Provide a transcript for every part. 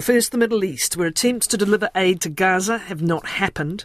Well, first, the Middle East, where attempts to deliver aid to Gaza have not happened.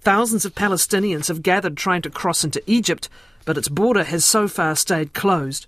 Thousands of Palestinians have gathered trying to cross into Egypt, but its border has so far stayed closed.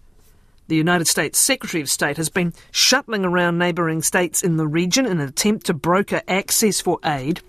The United States Secretary of State has been shuttling around neighbouring states in the region in an attempt to broker access for aid.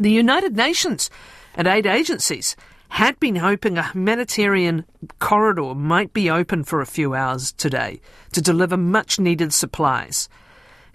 The United Nations and aid agencies had been hoping a humanitarian corridor might be open for a few hours today to deliver much needed supplies.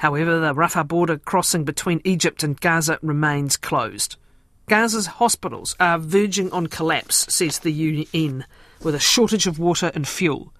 However, the Rafah border crossing between Egypt and Gaza remains closed. Gaza's hospitals are verging on collapse, says the UN, with a shortage of water and fuel.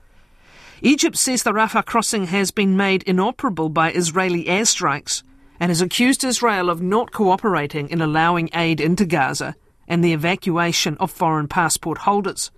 Egypt says the Rafah crossing has been made inoperable by Israeli airstrikes and has accused Israel of not cooperating in allowing aid into Gaza and the evacuation of foreign passport holders.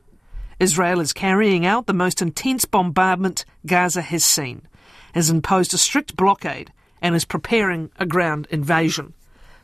Israel is carrying out the most intense bombardment Gaza has seen, has imposed a strict blockade, and is preparing a ground invasion.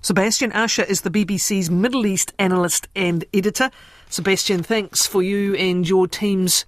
Sebastian Usher is the BBC's Middle East analyst and editor. Sebastian, thanks for you and your team's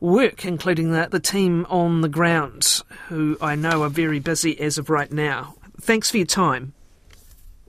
work, including the, the team on the ground, who I know are very busy as of right now. Thanks for your time.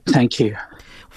Thank you.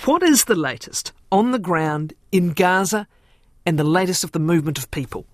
What is the latest on the ground in Gaza and the latest of the movement of people?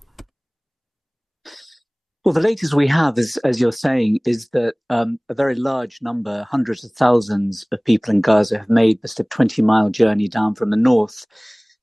Well, the latest we have, is, as you're saying, is that um, a very large number, hundreds of thousands of people in Gaza have made this 20 mile journey down from the north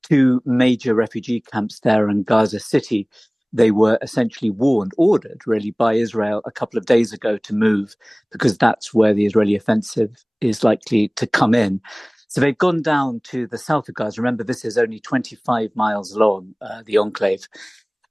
to major refugee camps there in Gaza City. They were essentially warned, ordered really by Israel a couple of days ago to move because that's where the Israeli offensive is likely to come in. So they've gone down to the south of Gaza. Remember, this is only 25 miles long, uh, the enclave.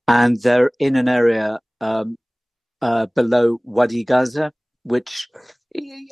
And they're in an area um, uh, below Wadi Gaza, which,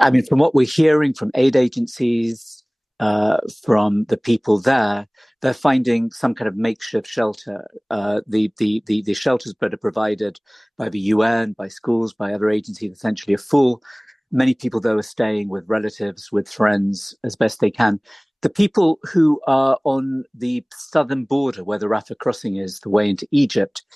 I mean, from what we're hearing from aid agencies, uh, from the people there, they're finding some kind of makeshift shelter. Uh, the, the, the, the shelters that are provided by the UN, by schools, by other agencies essentially are full. Many people, though, are staying with relatives, with friends as best they can. The people who are on the southern border, where the Rafah crossing is, the way into Egypt,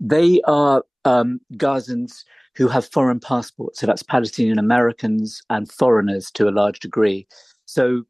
they are um, Gazans who have foreign passports. So that's Palestinian Americans and foreigners to a large degree. So,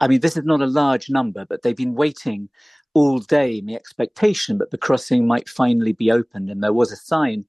I mean, this is not a large number, but they've been waiting all day in the expectation that the crossing might finally be opened. And there was a sign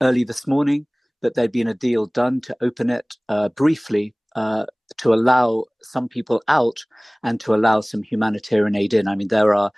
early this morning that there'd been a deal done to open it uh, briefly uh, to allow some people out and to allow some humanitarian aid in. I mean, there are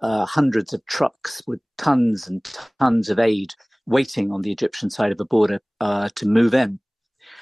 uh, hundreds of trucks with tons and tons of aid waiting on the Egyptian side of the border uh, to move in.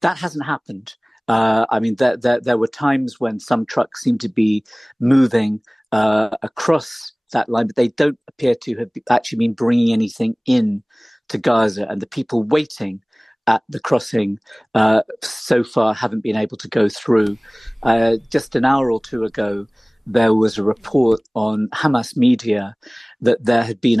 That hasn't happened. Uh, I mean, there, there, there, were times when some trucks seemed to be moving uh, across that line, but they don't appear to have actually been bringing anything in to Gaza, and the people waiting at the crossing uh, so far haven't been able to go through. Uh, just an hour or two ago, there was a report on Hamas media that there had been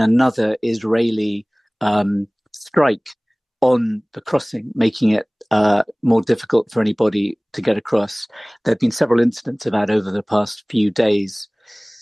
another Israeli um, strike on the crossing, making it uh, more difficult for anybody to get across. There have been several incidents of that over the past few days.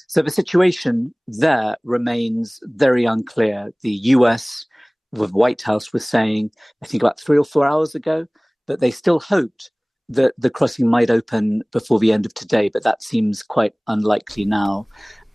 So the situation there remains very unclear. The US the White House was saying, I think about three or four hours ago, that they still hoped that the crossing might open before the end of today, but that seems quite unlikely now.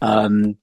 Um,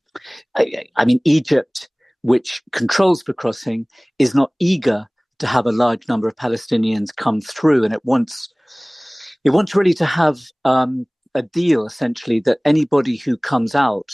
I, I, mean, Egypt, which controls the crossing, is not eager to have a large number of Palestinians come through, and it wants it wants really to have um, a deal, essentially, that anybody who comes out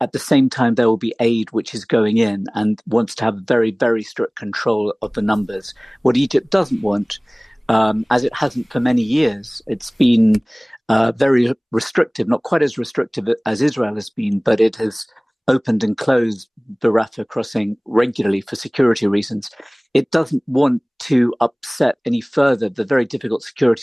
at the same time, there will be aid which is going in and wants to have very, very strict control of the numbers. What Egypt doesn't want, um, as it hasn't for many years, it's been uh, very restrictive, not quite as restrictive as Israel has been, but it has opened and closed the Rafah crossing regularly for security reasons. It doesn't want to upset any further the very difficult security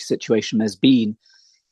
situation there's been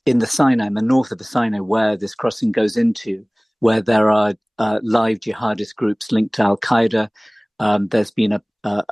in the Sinai, in the north of the Sinai, where this crossing goes into where there are uh, live jihadist groups linked to Al Qaeda. Um, there's been a, a,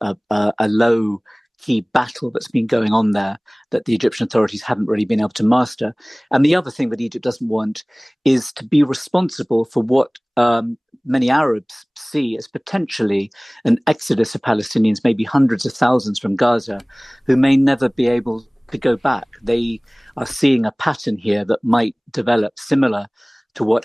a, a, a low key battle that's been going on there that the Egyptian authorities haven't really been able to master. And the other thing that Egypt doesn't want is to be responsible for what um, many Arabs see as potentially an exodus of Palestinians, maybe hundreds of thousands from Gaza, who may never be able to go back. They are seeing a pattern here that might develop similar to what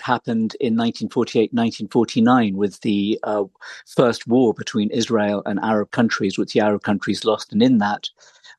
happened in 1948 1949 with the uh, first war between Israel and Arab countries, which the Arab countries lost. And in that,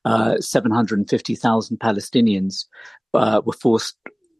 uh, 750,000 Palestinians uh, were forced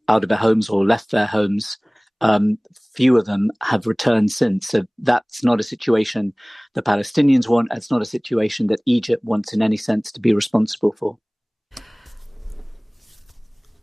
out of their homes or left their homes. Um, few of them have returned since. So that's not a situation the Palestinians want. It's not a situation that Egypt wants in any sense to be responsible for.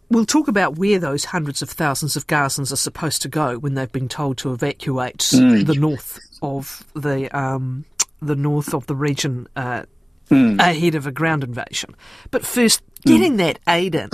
We'll talk about where those hundreds of thousands of Gazans are supposed to go when they've been told to evacuate mm. the north of the um, the north of the region uh, mm. ahead of a ground invasion. But first, getting mm. that aid in.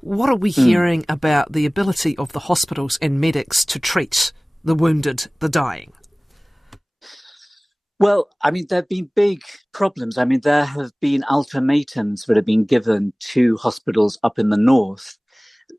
What are we hearing about the ability of the hospitals and medics to treat the wounded, the dying? Well, I mean, there have been big problems. I mean, there have been ultimatums that have been given to hospitals up in the north,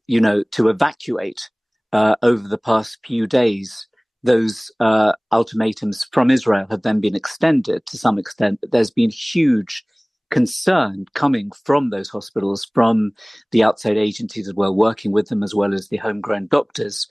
you know, to evacuate uh, over the past few days. Those uh, ultimatums from Israel have then been extended to some extent, but there's been huge concern coming from those hospitals, from the outside agencies as well, working with them as well as the homegrown doctors.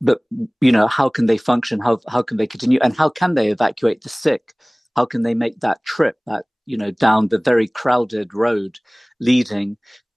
But you know, how can they function? How how can they continue? And how can they evacuate the sick? How can they make that trip that you know down the very crowded road leading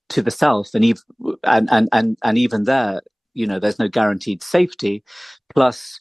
to the south? And even and and and and even there, you know, there's no guaranteed safety. Plus,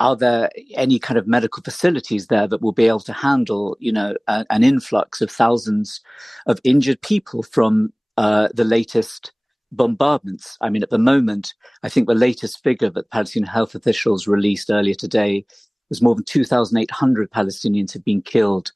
are there any kind of medical facilities there that will be able to handle, you know, a, an influx of thousands of injured people from uh, the latest bombardments? I mean, at the moment, I think the latest figure that Palestinian health officials released earlier today was more than 2,800 Palestinians have been killed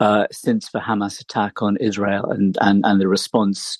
uh, since the Hamas attack on Israel and, and, and the response,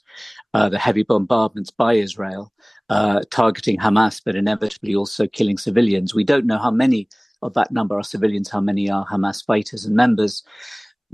uh, the heavy bombardments by Israel uh, targeting Hamas, but inevitably also killing civilians. We don't know how many of that number are civilians, how many are Hamas fighters and members.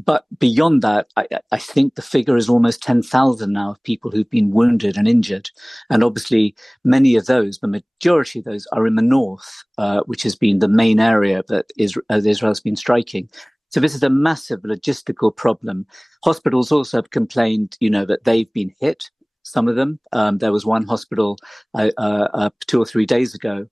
But beyond that, I, I think the figure is almost 10,000 now of people who've been wounded and injured. And obviously, many of those, the majority of those, are in the north, uh, which has been the main area that Israel, Israel's been striking. So this is a massive logistical problem. Hospitals also have complained, you know, that they've been hit some of them. Um, there was one hospital uh, uh, uh, two or three days ago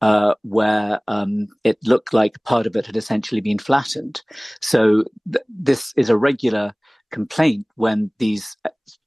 uh, where um, it looked like part of it had essentially been flattened. So th- this is a regular complaint when these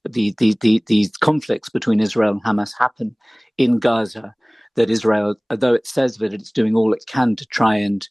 the, the, the, these conflicts between Israel and Hamas happen in Gaza. That Israel, although it says that it's doing all it can to try and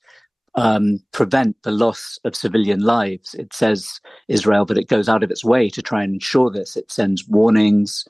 um, prevent the loss of civilian lives. It says Israel that it goes out of its way to try and ensure this. It sends warnings,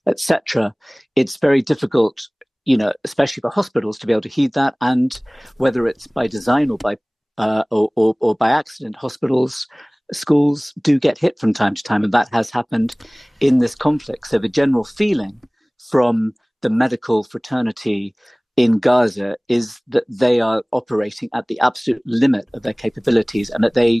etc. It's very difficult, you know, especially for hospitals to be able to heed that. And whether it's by design or by uh, or, or, or by accident, hospitals schools do get hit from time to time, and that has happened in this conflict. So the general feeling from the medical fraternity in Gaza is that they are operating at the absolute limit of their capabilities and that they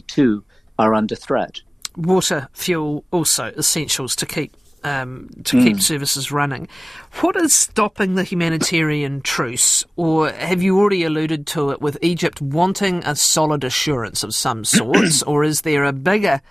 too are under threat. Water, fuel, also essentials to keep um, to mm. keep services running. What is stopping the humanitarian truce, or have you already alluded to it with Egypt wanting a solid assurance of some sorts, or is there a bigger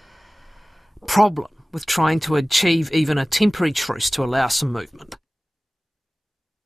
problem with trying to achieve even a temporary truce to allow some movement?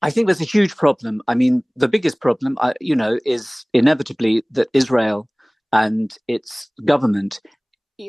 I think there's a huge problem. I mean, the biggest problem, uh, you know, is inevitably that Israel and its government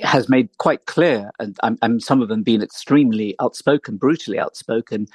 has made quite clear, and, and some of them being extremely outspoken, brutally outspoken,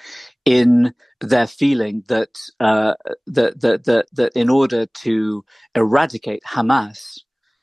in their feeling that uh, that, that that that in order to eradicate Hamas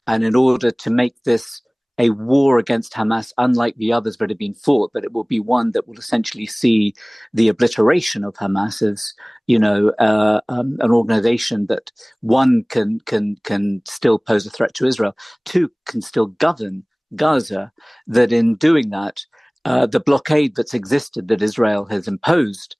and in order to make this a war against Hamas, unlike the others that have been fought, but it will be one that will essentially see the obliteration of Hamas as, you know, uh, um, an organization that one can can can still pose a threat to Israel, two can still govern Gaza. That in doing that, uh, the blockade that's existed that Israel has imposed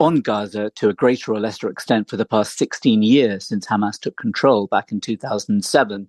on Gaza to a greater or lesser extent for the past 16 years since Hamas took control back in 2007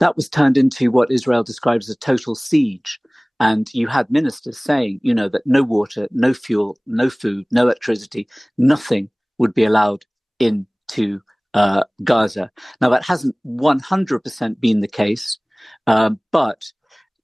that was turned into what Israel describes as a total siege. And you had ministers saying, you know, that no water, no fuel, no food, no electricity, nothing would be allowed into uh, Gaza. Now, that hasn't 100% been the case, uh, but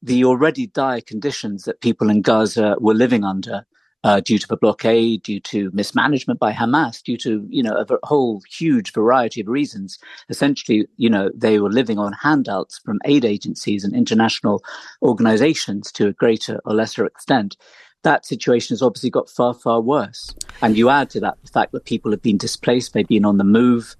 the already dire conditions that people in Gaza were living under uh, due to the blockade, due to mismanagement by Hamas, due to you know a whole huge variety of reasons. Essentially, you know they were living on handouts from aid agencies and international organizations to a greater or lesser extent. That situation has obviously got far, far worse. And you add to that the fact that people have been displaced, they've been on the move.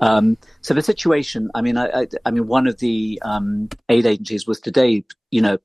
Um, so the situation, I mean, I, I, I mean, one of the um, aid agencies was today, you know,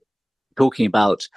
talking about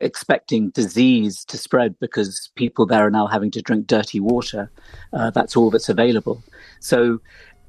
expecting disease to spread because people there are now having to drink dirty water. Uh, that's all that's available. So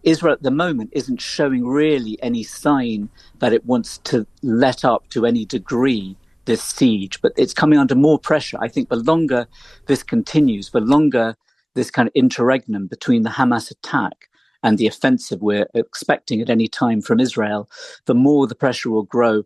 Israel at the moment isn't showing really any sign that it wants to let up to any degree this siege, but it's coming under more pressure. I think the longer this continues, the longer this kind of interregnum between the Hamas attack and the offensive we're expecting at any time from Israel, the more the pressure will grow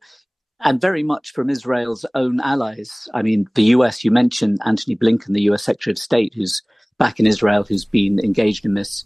and very much from Israel's own allies. I mean, the US, you mentioned Antony Blinken, the US Secretary of State, who's back in Israel, who's been engaged in this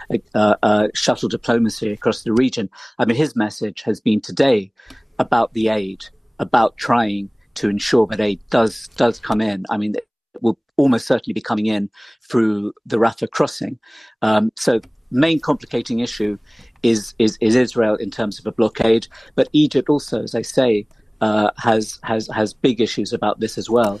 uh, uh, shuttle diplomacy across the region. I mean, his message has been today about the aid, about trying to ensure that aid does does come in. I mean, it will almost certainly be coming in through the Rafah crossing. Um, so, main complicating issue is, is is Israel in terms of a blockade, but Egypt also, as I say, uh, has has has big issues about this as well.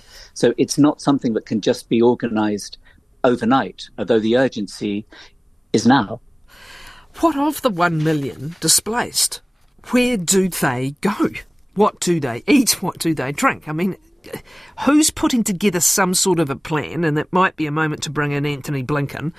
So it's not something that can just be organised overnight, although the urgency is now. What of the one million displaced? Where do they go? What do they eat? What do they drink? I mean, who's putting together some sort of a plan? And it might be a moment to bring in Antony Blinken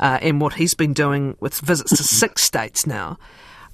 uh, and what he's been doing with visits to six states now.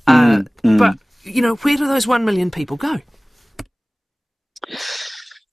Uh, mm, mm. But you know, where do those one million people go?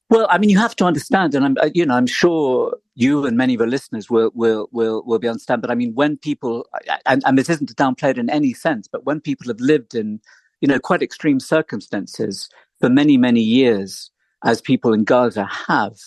Well, I mean, you have to understand, and I'm, uh, you know, I'm sure you and many of the listeners will will will will be understand. But I mean, when people, and, and this isn't to downplay it in any sense, but when people have lived in, you know, quite extreme circumstances for many many years, as people in Gaza have,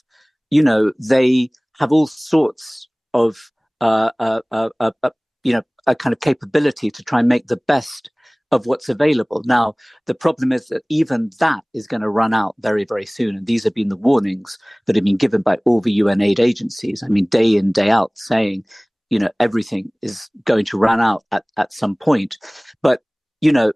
you know, they have all sorts of, uh, uh, uh, uh, uh you know, a kind of capability to try and make the best of what's available. Now, the problem is that even that is going to run out very, very soon. And these have been the warnings that have been given by all the UN aid agencies. I mean, day in, day out, saying, you know, everything is going to run out at, at some point. But, you know,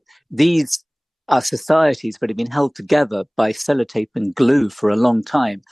these are societies that have been held together by sellotape and glue for a long time.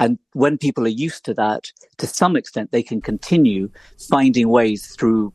And when people are used to that, to some extent, they can continue finding ways through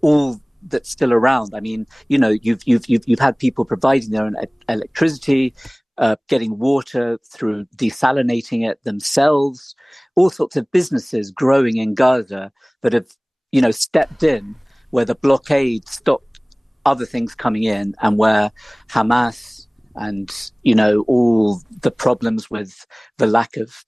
all that's still around. I mean, you know, you've you've you've, you've had people providing their own electricity, uh, getting water through desalinating it themselves, all sorts of businesses growing in Gaza that have, you know, stepped in where the blockade stopped other things coming in and where Hamas and, you know, all the problems with the lack of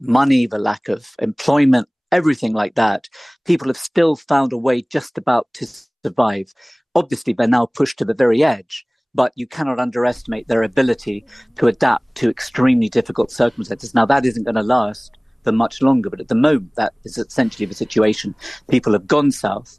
money, the lack of employment, everything like that, people have still found a way just about to survive. Obviously, they're now pushed to the very edge, but you cannot underestimate their ability to adapt to extremely difficult circumstances. Now, that isn't going to last for much longer, but at the moment, that is essentially the situation. People have gone south.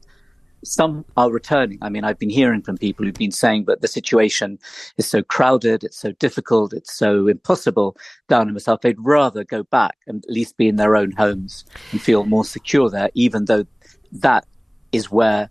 Some are returning. I mean, I've been hearing from people who've been saying that the situation is so crowded, it's so difficult, it's so impossible down in the south. They'd rather go back and at least be in their own homes and feel more secure there, even though that is where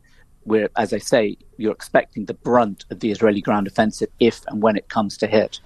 where, as I say, you're expecting the brunt of the Israeli ground offensive if and when it comes to hit.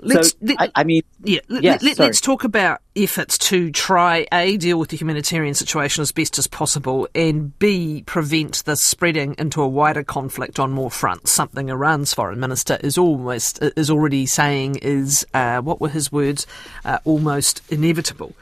Let's, so, let, I, I, mean, yeah, yes, let, us talk about efforts to try A, deal with the humanitarian situation as best as possible, and B, prevent the spreading into a wider conflict on more fronts. Something Iran's foreign minister is almost is already saying is, uh, what were his words, uh, almost inevitable.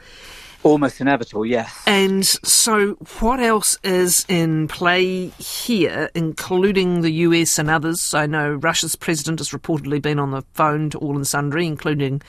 Almost inevitable, yes. And so, what else is in play here, including the US and others? I know Russia's president has reportedly been on the phone to all and sundry, including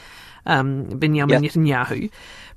um, Benjamin yep. Netanyahu.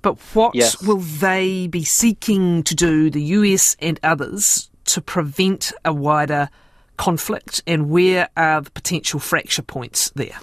But what yes. will they be seeking to do, the US and others, to prevent a wider conflict? And where are the potential fracture points there?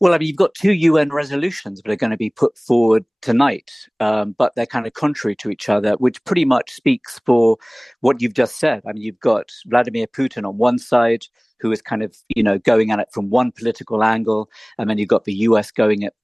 Well, I mean, you've got two UN resolutions that are going to be put forward tonight, um, but they're kind of contrary to each other, which pretty much speaks for what you've just said. I mean, you've got Vladimir Putin on one side, who is kind of, you know, going at it from one political angle, and then you've got the US going it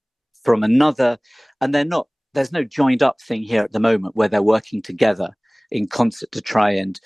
from another, and they're not. There's no joined up thing here at the moment where they're working together in concert to try and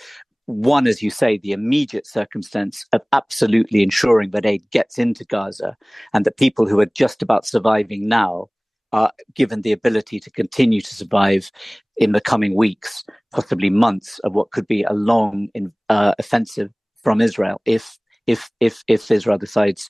one, as you say, the immediate circumstance of absolutely ensuring that aid gets into Gaza and that people who are just about surviving now are given the ability to continue to survive in the coming weeks, possibly months of what could be a long uh, offensive from Israel if if if if Israel decides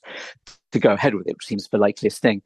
to go ahead with it, which seems the likeliest thing.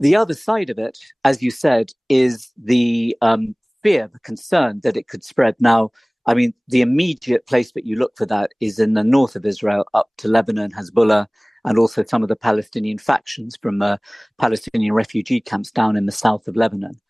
The other side of it, as you said, is the um, fear, the concern that it could spread. Now, I mean, the immediate place that you look for that is in the north of Israel, up to Lebanon, Hezbollah, and also some of the Palestinian factions from uh, Palestinian refugee camps down in the south of Lebanon.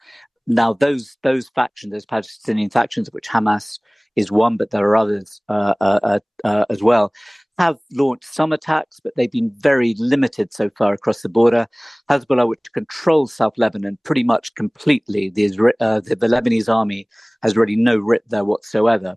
Now, those those factions, those Palestinian factions, of which Hamas is one, but there are others uh, uh, uh, as well, have launched some attacks, but they've been very limited so far across the border. Hezbollah, which controls South Lebanon pretty much completely, the, uh, the, the Lebanese army has really no writ there whatsoever.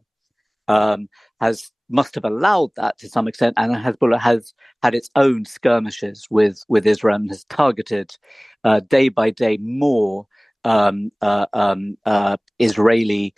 Um, has must have allowed that to some extent, and Hezbollah has had its own skirmishes with with Israel and has targeted uh, day by day more um, uh, um, Israeli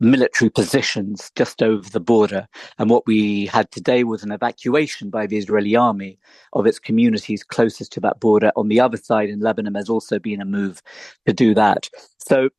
military positions just over the border. And what we had today was an evacuation by the Israeli army of its communities closest to that border. On the other side in Lebanon, there's also been a move to do that. So,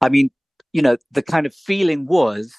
I mean, you know, the kind of feeling was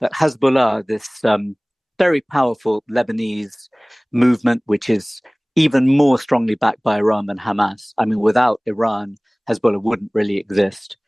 that Hezbollah, this um, very powerful Lebanese movement, which is even more strongly backed by Iran than Hamas. I mean, without Iran, Hezbollah wouldn't really exist.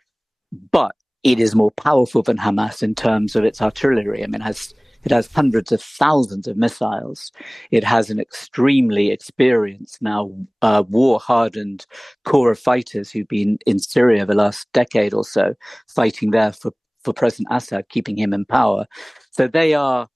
But it is more powerful than Hamas in terms of its artillery. I mean, it has it has hundreds of thousands of missiles. It has an extremely experienced, now uh, war hardened core of fighters who've been in Syria the last decade or so, fighting there for, for President Assad, keeping him in power. So they are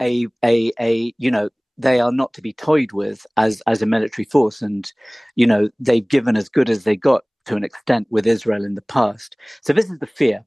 a, a, a, you know, they are not to be toyed with as, as a military force. And, you know, they've given as good as they got to an extent with Israel in the past. So this is the fear.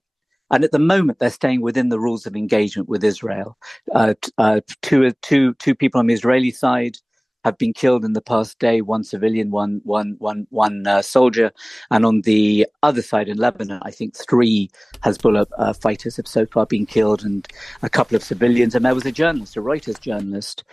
And at the moment, they're staying within the rules of engagement with Israel. Uh, uh, two, two, two people on the Israeli side have been killed in the past day. One civilian, one, one, one, one uh, soldier, and on the other side in Lebanon, I think three Hezbollah uh, fighters have so far been killed, and a couple of civilians. And there was a journalist, a Reuters journalist,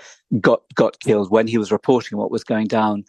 got got killed when he was reporting what was going down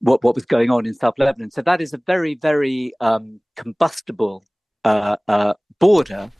what what was going on in South Lebanon. So that is a very very um, combustible uh, uh, border.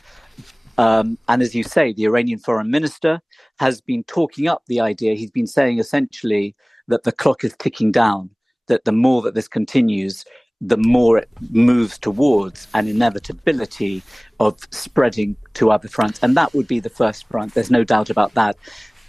Um, and as you say, the Iranian foreign minister has been talking up the idea. He's been saying essentially that the clock is ticking down. That the more that this continues, the more it moves towards an inevitability of spreading to other fronts. And that would be the first front. There's no doubt about that.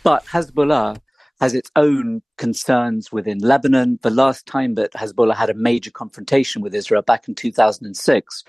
But Hezbollah has its own concerns within Lebanon. The last time that Hezbollah had a major confrontation with Israel back in 2006,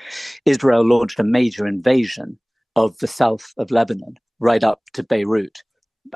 Israel launched a major invasion of the south of Lebanon, right up to Beirut,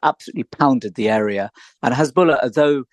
absolutely pounded the area. And Hezbollah, although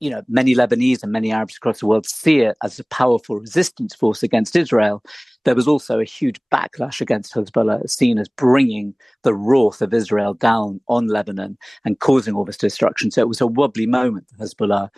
you know, many Lebanese and many Arabs across the world see it as a powerful resistance force against Israel. There was also a huge backlash against Hezbollah, seen as bringing the wrath of Israel down on Lebanon and causing all this destruction. So it was a wobbly moment for Hezbollah.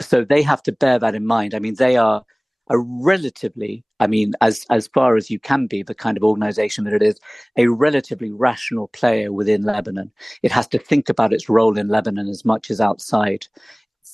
So they have to bear that in mind. I mean, they are a relatively, I mean, as as far as you can be, the kind of organization that it is, a relatively rational player within Lebanon. It has to think about its role in Lebanon as much as outside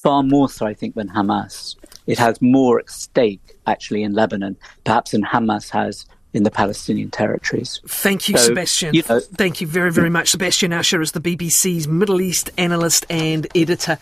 far more so, I think, than Hamas. It has more at stake, actually, in Lebanon, perhaps than Hamas has in the Palestinian territories. Thank you, so, Sebastian. You know, Thank you very, very much. Sebastian Usher is the BBC's Middle East analyst and editor.